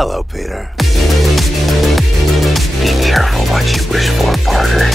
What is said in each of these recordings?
Hello, Peter. Be careful what you wish for, Parker.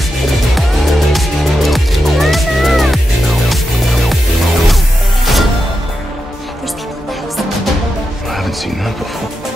There's people in the house. I haven't seen that before.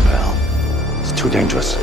Spell. It's too dangerous.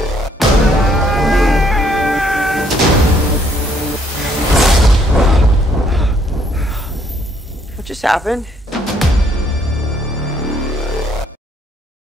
What just happened?